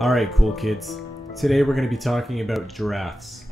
Alright, cool kids. Today we're going to be talking about giraffes.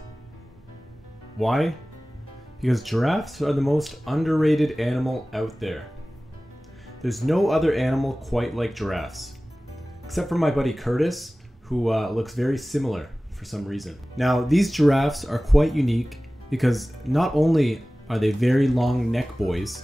Why? Because giraffes are the most underrated animal out there. There's no other animal quite like giraffes. Except for my buddy Curtis, who uh, looks very similar for some reason. Now, these giraffes are quite unique because not only are they very long neck boys,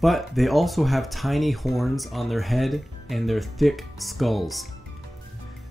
but they also have tiny horns on their head and their thick skulls.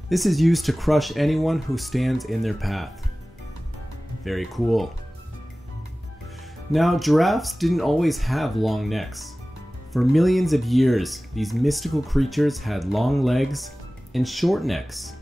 This is used to crush anyone who stands in their path. Very cool. Now, giraffes didn't always have long necks. For millions of years, these mystical creatures had long legs and short necks.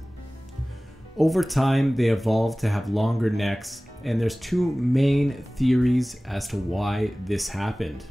Over time, they evolved to have longer necks, and there's two main theories as to why this happened.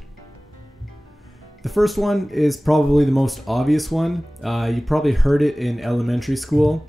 The first one is probably the most obvious one. Uh, you probably heard it in elementary school.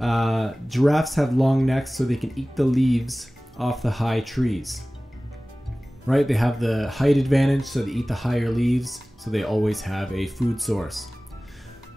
Uh, giraffes have long necks so they can eat the leaves off the high trees. Right? They have the height advantage, so they eat the higher leaves, so they always have a food source.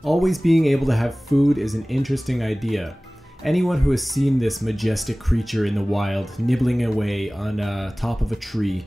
Always being able to have food is an interesting idea. Anyone who has seen this majestic creature in the wild nibbling away on uh, top of a tree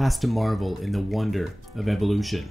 has to marvel in the wonder of evolution.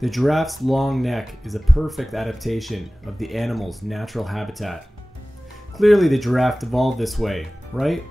The giraffe's long neck is a perfect adaptation of the animal's natural habitat. Clearly, the giraffe evolved this way, right?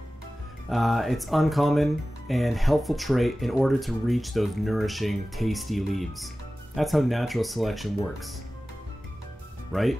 Uh, it's uncommon and helpful trait in order to reach those nourishing, tasty leaves. That's how natural selection works, right?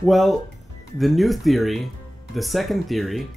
Well, the new theory, the second theory,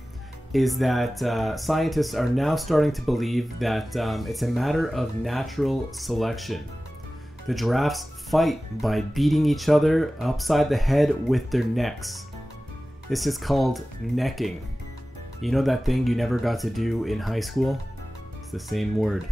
is that uh, scientists are now starting to believe that um, it's a matter of natural selection. The giraffes fight by beating each other upside the head with their necks. This is called necking. You know that thing you never got to do in high school? It's the same word.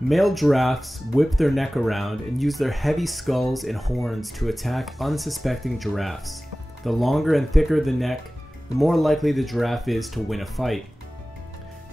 Male giraffes whip their neck around and use their heavy skulls and horns to attack unsuspecting giraffes. The longer and thicker the neck, the more likely the giraffe is to win a fight.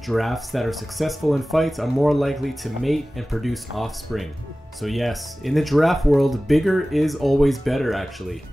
Giraffes that are successful in fights are more likely to mate and produce offspring. So, yes, in the giraffe world, bigger is always better, actually.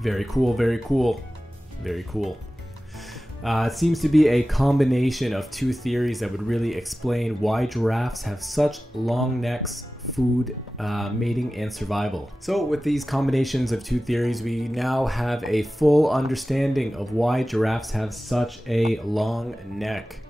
Very cool, very cool, very cool. Uh, it seems to be a combination of two theories that would really explain why giraffes have such long necks food, uh, mating, and survival. So, with these combinations of two theories, we now have a full understanding of why giraffes have such a long neck.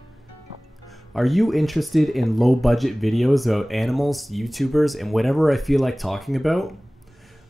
Are you interested in low budget videos about animals, YouTubers, and whatever I feel like talking about?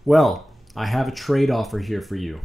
Well, I have a trade offer here for you.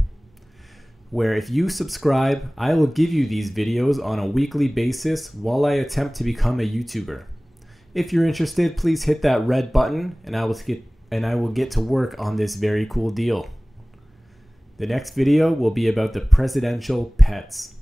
Where if you subscribe, I will give you these videos on a weekly basis while I attempt to become a YouTuber. If you're interested, please hit that red button and I will get and I will get to work on this very cool deal. The next video will be about the presidential pets.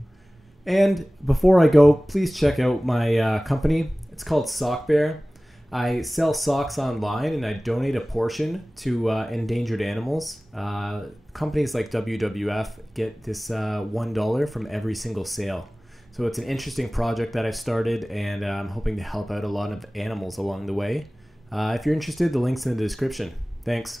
And before I go, please check out my uh, company. It's called Sock Bear. I sell socks online and I donate a portion to uh, endangered animals. Uh, companies like WWF get this uh, $1 from every single sale. So it's an interesting project that I've started, and uh, I'm hoping to help out a lot of animals along the way. Uh, if you're interested, the link's in the description. Thanks.